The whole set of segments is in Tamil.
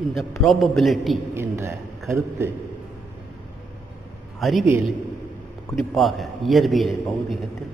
இந்த ப்ராபபிலிட்டி என்ற கருத்து அறிவியல் குறிப்பாக இயற்பியல் பௌதிகத்தில்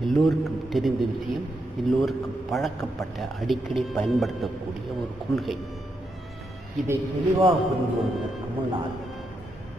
எல்லோருக்கும் தெரிந்த விஷயம் எல்லோருக்கும் பழக்கப்பட்ட அடிக்கடி பயன்படுத்தக்கூடிய ஒரு கொள்கை. இதை தெளிவாக புரிந்து கொள்வதற்கு முன்னால்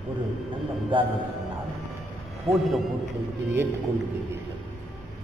ஒரு நல்ல உதாரணம் சொன்னால் போகிற போக்கில் இதை ஏற்றுக்கொண்டிருக்கிறீர்கள்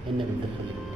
என்னவென்று சொல்லுகிறேன்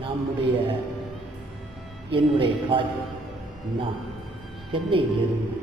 நம்முடைய என்னுடைய காரியம் நான் சென்னையிலிருந்து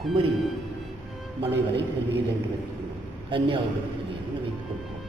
குமரி மலை வரை செல்கிறேன் என்று வைத்துள்ளோம் கன்னியாகுமரி செல்கிறேன் வைத்துக்கொள்வோம்.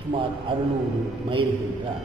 சுமார் அறுநூறு மைல் என்றால்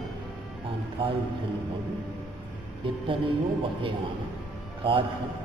நான் காரில் செல்லும்போது எத்தனையோ வகையான கார்கள்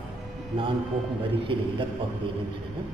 நான் போகும் வரிசையில் இடப்பகுதியிலும் செல்லும்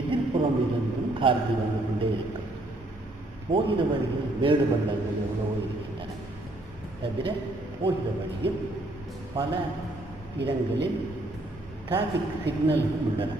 எதிர்ப்புறம் இருந்தும் கார்கள் வந்து கொண்டே இருக்கும். போகிற வழியில் மேடு பள்ளங்கள் எவ்வளவோ இருக்கின்றன. தவிர போகிற வழியில் பல இடங்களில் டிராஃபிக் சிக்னல்கள் உள்ளன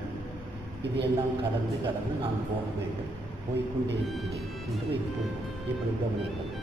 இதையெல்லாம் கடந்து கடந்து நான் போக வேண்டும். போய்கொண்டே இருக்கிறேன் என்று வைத்துக்கொள்வோம் எப்படி கவனிப்பது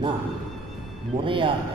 நான் முறையாக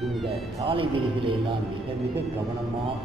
இந்த சாலை விதிகளை எல்லாம் மிக மிக கவனமாக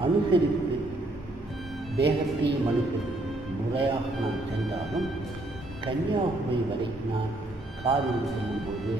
அனுசரித்து வேகத்தையும் அனுசரித்து முறையாக நான் சென்றாலும் கன்னியாகுமரி வரை நான் காரில் செல்லும்போது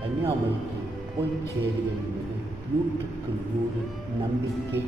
கன்னியாகுமரிக்கு போய் சேருவேன் நூற்றுக்கு நூறு நம்பிக்கை.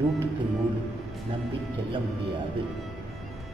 நூற்றுக்கு நூறு நம்பி செல்ல முடியாது.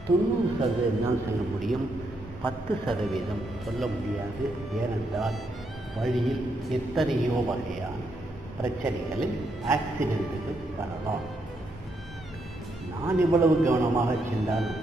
தொண்ணூறு சதவீதம் தான் செல்ல முடியும். பத்து சதவீதம் சொல்ல முடியாது. ஏனென்றால் வழியில் எத்தனையோ வகையான பிரச்சனைகளில் ஆக்சிடென்ட்டுகள் வரலாம். நான் இவ்வளவு கவனமாக சென்றாலும்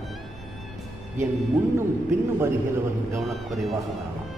என் முன்னும் பின்னும் வருகிறவர்கள் கவனக்குறைவாக வரலாம்.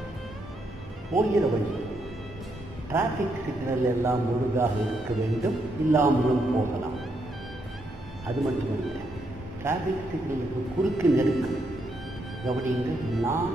போகிற வழி டிராஃபிக் சிக்னல் எல்லாம் ஒழுங்காக இருக்க வேண்டும் இல்லாமலும் போகலாம். அது மட்டுமல்ல டிராஃபிக் சிக்னலுக்கு குறுக்கு நெருக்கம். கவனியுங்கள் நான்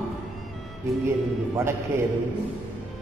இங்கே இருந்து வடக்கே இருந்து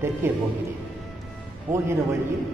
தெற்கே போகிறேன். போகிற வழியில்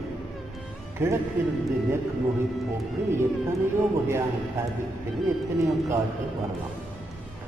கிழக்கிலிருந்து மேற்கு நோக்கி போக்கு எத்தனையோ வகையான டிராஃபிக் எத்தனையோ கார்கள் வரலாம்.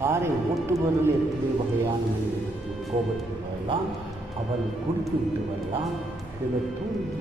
காரை ஓட்டுபவர்கள் எத்தனையோ வகையான கோபத்தில் வரலாம் அவன் குடித்து விட்டு வரலாம். சிலர் தூங்கி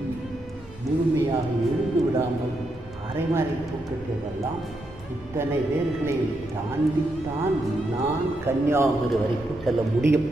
முழுமையாக எழுந்து விடாமல் அரைமறை தூக்கத்தில் இத்தனை பேர்களை தாண்டித்தான் நான் கன்னியாகுமரி வரைக்கும் செல்ல முடியும்.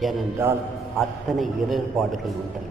ஏனென்றால் அத்தனை இடர்பாடுகள் உண்டு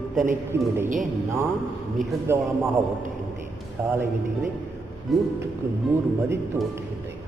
இத்தனைக்கும் இடையே நான் மிக கவனமாக ஓட்டுகின்றேன். சாலை விதிகளை நூற்றுக்கு நூறு மதித்து ஓட்டுகின்றேன்.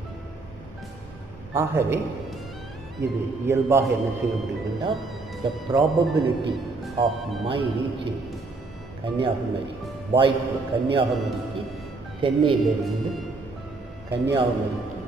ஆகவே இது இயல்பாக என்ன செய்ய முடியும் என்றால் the probability of my reaching Kanyakumari வாய்ப்பு கன்னியாகுமரிக்கு சென்னையிலிருந்து கன்னியாகுமரிக்கு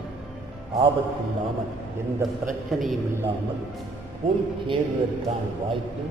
ஆபத்து இல்லாமல் எந்த பிரச்சனையும் இல்லாமல் போய் சேருவதற்கான வாய்ப்பு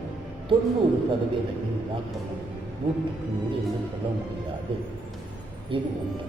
தொண்ணூறு சதவீதம் தான் சொல்ல முடியும். நூற்றுக்கு நூறு என்று சொல்ல முடியாது. இது ஒன்று.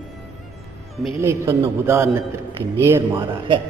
மேலே சொன்ன உதாரணத்திற்கு நேர்மாறாக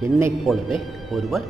என்னைப் போலவே ஒருவர்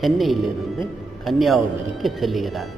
சென்னையிலிருந்து கன்னியாகுமரிக்கு செல்லுகிறார்.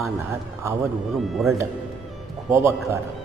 ஆனால் அவர் ஒரு முரடன் கோபக்காரன்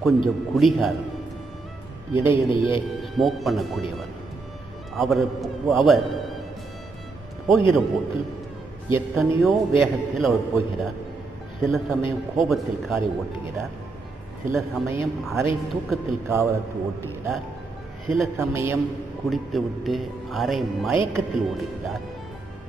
கொஞ்சம் குடிகாரன் இடையிடையே ஸ்மோக் பண்ணக்கூடியவர் அவர் அவர் போகிற போக்கில் எத்தனையோ வேகத்தில் அவர் போகிறார். சில சமயம் கோபத்தில் காரை ஓட்டுகிறார். சில சமயம் அரை தூக்கத்தில் காவலத்தை ஓட்டுகிறார். சில சமயம் குடித்துவிட்டு அரை மயக்கத்தில் ஓடுகிறார்.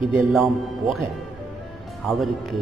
இதெல்லாம் போக அவருக்கு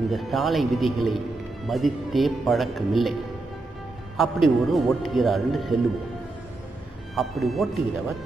இந்த சாலை விதிகளை மதித்தே பழக்கமில்லை. அப்படி ஒரு ஓட்டுகிறார் என்று செல்லுவோம். அப்படி ஓட்டுகிறவர்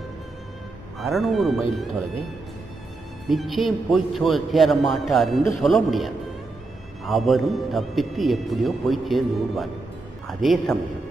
அறநூறு மைல் தொலைவே நிச்சயம் போய் சோ சேர மாட்டார் என்று சொல்ல முடியாது. அவரும் தப்பித்து எப்படியோ போய் சேர்ந்து விடுவார் அதே சமயம்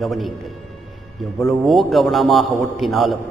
கவனியுங்கள் எவ்வளவோ கவனமாக ஓட்டினாலும்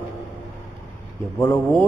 எவ்வளவோ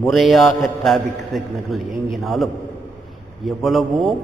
முறையாக டிராஃபிக் சிக்னல்கள் இயங்கினாலும் எவ்வளவோ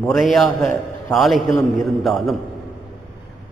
முறையாக சாலைகளும் இருந்தாலும்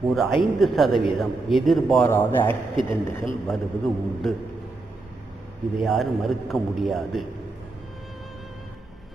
ஒரு ஐந்து சதவீதம் எதிர்பாராத ஆக்சிடெண்ட்டுகள் வருவது உண்டு. இதை யாரும் மறுக்க முடியாது.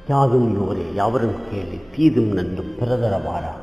யாதும் யோரே யாவரும் கேள்வி தீதும் நன்றும் பிரதரவாரா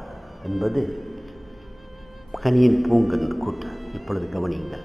என்பது கனியின் பூங்கன் கூட்டம் இப்பொழுது கவனியுங்கள்.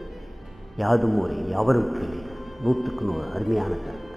யாதும் ஒரே யாவரும் கேள்வி நூற்றுக்கு நூறு அருமையான கருத்து.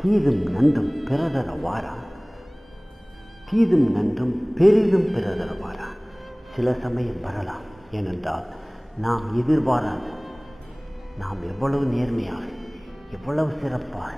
தீதும் நன்றும் பிறதர வாரா? தீதும் நன்றும் பெரிதும் பிறதரவாரா சில சமயம் வரலாம் ஏனென்றால் நாம் எதிர்பாராத. நாம் எவ்வளவு நேர்மையாக எவ்வளவு சிறப்பாக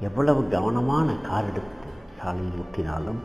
எவ்வளவு கவனமான கார் எடுத்து சாலையில் முட்டினாலும்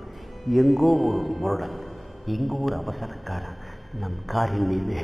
எங்கோ ஒரு முரடன் எங்கோ ஒரு அவசரக்காரன் நம் காரின் மீது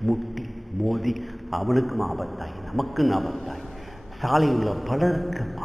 முட்டி மோதி அவனுக்கும் ஆபத்தாகி நமக்கும் ஆபத்தாகி சாலையுள்ள உள்ள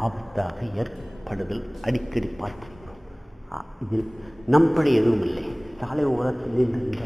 ஆபத்தாக ஏற்படுதல் அடிக்கடி பார்த்திருக்கிறோம். ஆ, இதில் நம்படி எதுவும் இல்லை சாலை ஓரத்தில் நின்றிருந்த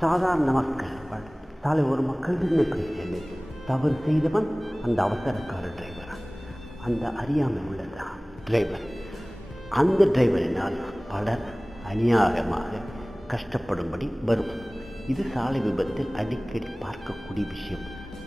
சாதாரண மக்கள் சாலை ஒரு மக்கள் நின்று சென்று தவறு செய்தவன் அந்த அவசரக்கார டிரைவர் அந்த அறியாமை உள்ளதா டிரைவர் அந்த டிரைவரினால் பலர் அநியாயமாக கஷ்டப்படும்படி வரும். இது சாலை விபத்தில் அடிக்கடி பார்க்கக்கூடிய விஷயம்.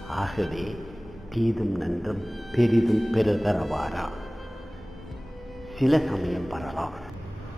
ஆகவே தீதும் நன்றும் பெரிதும் பெருதரவாரா சில சமயம் வரலாம்.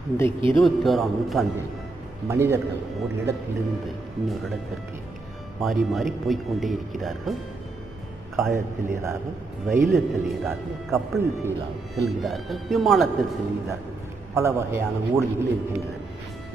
இன்றைக்கு இருபத்தி ஓராம் நூற்றாண்டில் மனிதர்கள் ஒரு இடத்திலிருந்து இன்னொரு இடத்திற்கு மாறி மாறி போய்க்கொண்டே இருக்கிறார்கள். காயத்தில் செல்கிறார்கள் ரயிலில் செல்கிறார்கள் கப்பலில் செய்யலாம் செல்கிறார்கள் விமானத்தில் செல்கிறார்கள். பல வகையான ஊழிகள் இருக்கின்றன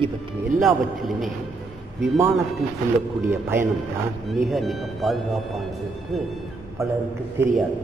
இவற்றில் எல்லாவற்றிலுமே விமானத்தில் செல்லக்கூடிய பயணம் தான் மிக மிக பாதுகாப்பானது என்று பலருக்கு தெரியாது.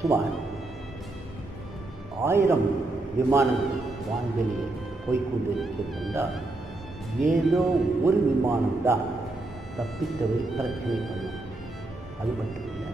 சுமார் ஆயிரம் விமானங்கள் வான்வெளியில் போய்கொண்டிருக்கின்றால் ஏதோ ஒரு விமானம் தான் தப்பித்தவை பிரச்சனை பண்ணும் அது மட்டும் இல்லை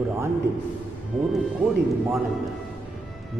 ஒரு ஆண்டில் ஒரு கோடி விமானங்கள்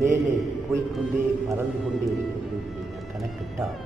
மேலே போய்கொண்டே பறந்து கொண்டே இருக்கிறது என்று கணக்கிட்டால்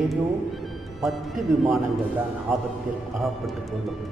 ஏதோ பத்து விமானங்கள் தான் ஆபத்தில் அகப்பட்டு கொள்ளும்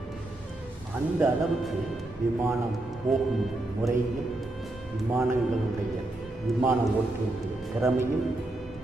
அந்த அளவுக்கு விமானம் போகும் முறையும் விமானங்களுடைய விமான ஓட்டுவதற்கு திறமையும்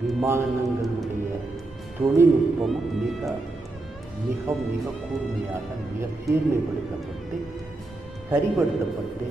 விமானங்களுடைய தொழில்நுட்பமும் மிக மிக மிக கூர்மையாக மிக சீர்மைப்படுத்தப்பட்டு சரிப்படுத்தப்பட்டு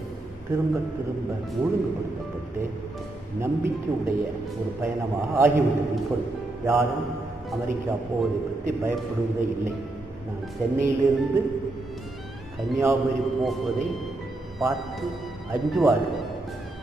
திரும்ப திரும்ப ஒழுங்குபடுத்தப்பட்டு நம்பிக்கையுடைய ஒரு பயணமாக ஆகிவிட்டது. இப்பொழுது யாரும் அமெரிக்கா போவதை பற்றி பயப்படுவதே இல்லை. நான் சென்னையிலிருந்து கன்னியாகுமரி போவதை பார்த்து அஞ்சுவார்கள்.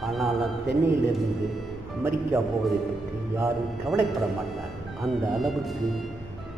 ஆனால் நான் சென்னையிலிருந்து அமெரிக்கா போவதை பற்றி யாரும் கவலைப்பட மாட்டார் அந்த அளவுக்கு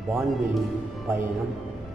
வான்வெளி பயணம்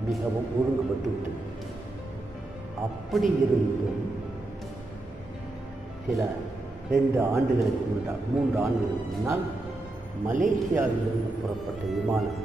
மிகவும் ஒழுங்குபட்டு விட்டது அப்படி இருந்தும் சில ரெண்டு ஆண்டுகளுக்கு முன்னால் மூன்று ஆண்டுகளுக்கு முன்னால் மலேசியாவிலிருந்து புறப்பட்ட விமானம்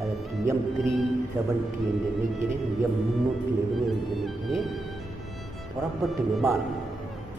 அதற்கு எம் த்ரீ செவன்ட்டி என்று நினைக்கிறேன். எம் முந்நூற்றி எழுபது என்று நினைக்கிறேன். புறப்பட்ட விமானம்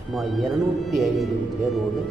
சுமார் இருநூற்றி ஐந்து பேரோடு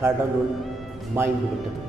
கடலுள் மாய்ந்து விட்டது.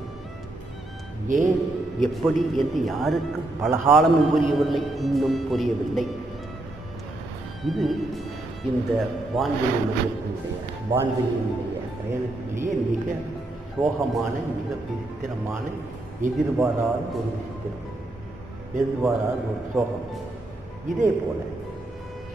ஏன்? எப்படி என்று யாருக்கும் பலகாலமும் புரியவில்லை இன்னும் புரியவில்லை. இது இந்த வான்வெளி மையத்தினுடைய வான்வெளியினுடைய பயணத்திலேயே மிக சோகமான மிக விசித்திரமான எதிர்பாராத ஒரு விசித்திரம் எதிர்பாராத ஒரு சோகம். இதே போல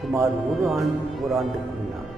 சுமார் ஒரு ஆண்டு ஒரு ஆண்டுக்கு முன்னால்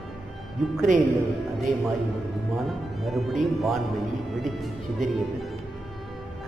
யுக்ரைனில் அதே மாதிரி ஒரு விமானம் மறுபடியும் வான்வெளியில் வெடித்து சிதறியது.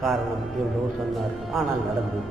காரணம் எவ்வளோ சொன்னார்கள் ஆனால் நடந்தது.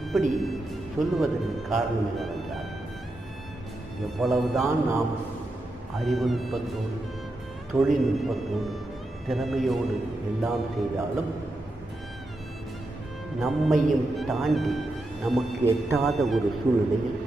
இப்படி சொல்லுவதற்கு காரணம் என்னவென்றால் எவ்வளவுதான் நாம் அறிவுநுட்பத்தோடு தொழில்நுட்பத்தோடு திறமையோடு எல்லாம் செய்தாலும் நம்மையும் தாண்டி நமக்கு எட்டாத ஒரு சூழ்நிலையில்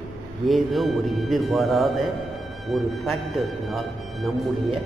ஏதோ ஒரு எதிர்பாராத ஒரு ஃபேக்டர்ஸ்னால் நம்முடைய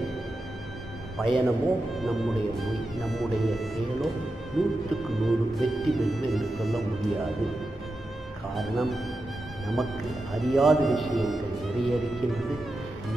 பயணமோ நம்முடைய மொய் நம்முடைய செயலோ நூற்றுக்கு நூறு வெற்றி பெறும் என்று சொல்ல முடியாது. காரணம் நமக்கு அறியாத விஷயங்கள் நிறைய இருக்கின்றது.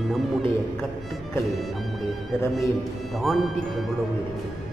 நம்முடைய கட்டுக்களில் நம்முடைய திறமையை தாண்டி எவ்வளவு இருக்கிறது?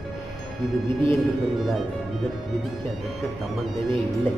இது விதி என்று சொல்கிறார்கள் இதற்கு விதிக்கு அதற்கு சம்பந்தமே இல்லை.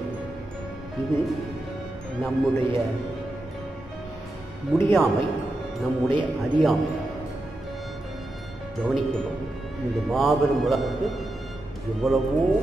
இது நம்முடைய முடியாமை நம்முடைய அறியாமை. கவனிக்கணும் இந்த மாபெரும் உலகத்தில் எவ்வளவோ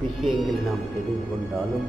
விஷயங்கள் நாம் தெரிந்து கொண்டாலும்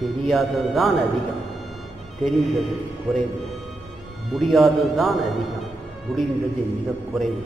தெரியாதது தான் அதிகம். தெரிந்தது குறைவு. முடியாதது தான் அதிகம். முடிந்தது மிக குறைவு.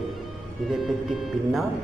இதை பற்றி பின்னால்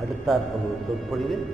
அடுத்தாற்ப ஒரு சொற்பொழிவில்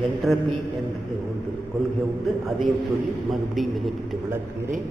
என்ட்ரபி என்று ஒன்று கொள்கை உண்டு. அதையும் சொல்லி மறுபடியும் இதை பற்றி விளக்குகிறேன்.